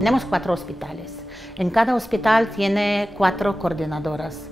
Tenemos cuatro hospitales. En cada hospital tiene cuatro coordinadoras.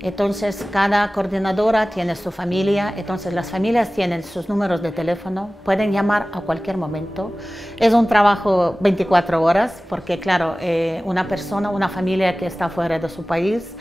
Entonces, cada coordinadora tiene su familia, entonces las familias tienen sus números de teléfono, pueden llamar a cualquier momento. Es un trabajo 24 horas, porque claro, eh, una persona, una familia que está fuera de su país,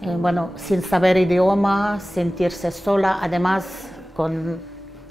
eh, bueno, sin saber idioma, sentirse sola, además con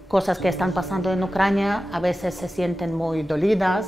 cosas que están pasando en Ucrania, a veces se sienten muy dolidas,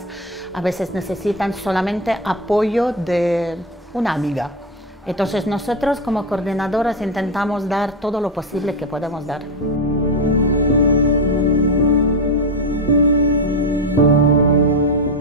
a veces necesitan solamente apoyo de una amiga. Entonces nosotros como coordinadoras intentamos dar todo lo posible que podemos dar.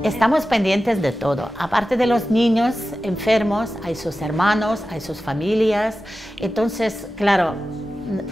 Estamos pendientes de todo. Aparte de los niños enfermos, hay sus hermanos, hay sus familias. Entonces, claro,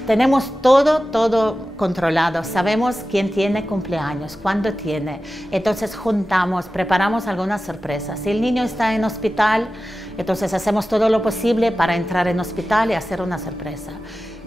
tenemos todo, todo controlado. Sabemos quién tiene cumpleaños, cuándo tiene. Entonces juntamos, preparamos algunas sorpresas. Si el niño está en hospital, entonces hacemos todo lo posible para entrar en hospital y hacer una sorpresa.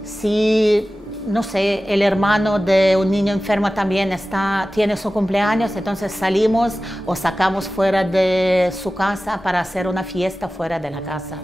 Si, no sé, el hermano de un niño enfermo también está, tiene su cumpleaños, entonces salimos o sacamos fuera de su casa para hacer una fiesta fuera de la casa.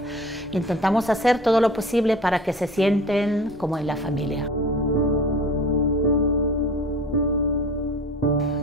Intentamos hacer todo lo posible para que se sienten como en la familia.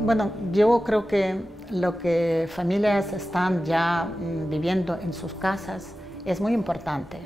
Bueno, yo creo que lo que familias están ya mm, viviendo en sus casas es muy importante.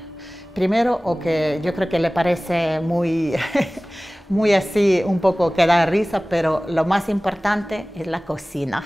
Primero, o que yo creo que le parece muy, muy así, un poco que da risa, pero lo más importante es la cocina.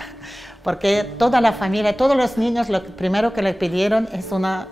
Porque toda la familia, todos los niños, lo primero que le pidieron es una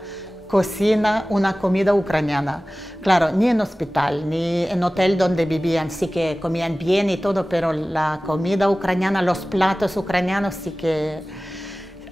cocina una comida ucraniana. Claro, ni en hospital, ni en hotel donde vivían, sí que comían bien y todo, pero la comida ucraniana, los platos ucranianos sí que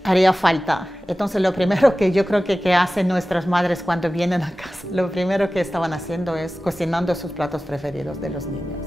haría falta. Entonces lo primero que yo creo que, que hacen nuestras madres cuando vienen a casa, lo primero que estaban haciendo es cocinando sus platos preferidos de los niños.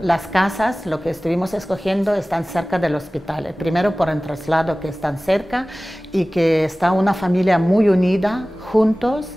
Las casas, lo que estuvimos escogiendo, están cerca del hospital. Primero por el traslado que están cerca y que está una familia muy unida, juntos.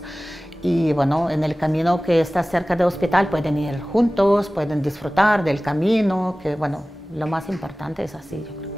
Y bueno, en el camino que está cerca del hospital pueden ir juntos, pueden disfrutar del camino, que bueno, lo más importante es así, yo creo.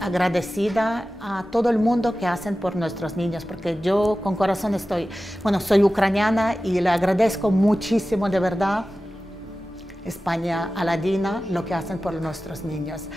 agradecida a todo el mundo que hacen por nuestros niños, porque yo con corazón estoy, bueno, soy ucraniana y le agradezco muchísimo de verdad España Aladina lo que hacen por nuestros niños.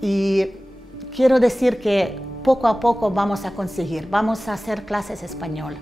Y quiero decir que poco a poco vamos a conseguir, vamos a hacer clases español,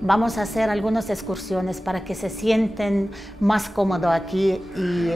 vamos a hacer algunas excursiones para que se sienten más cómodos aquí y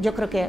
yo creo que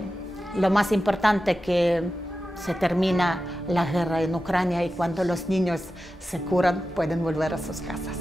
lo más importante que se termina la guerra en Ucrania y cuando los niños se curan pueden volver a sus casas.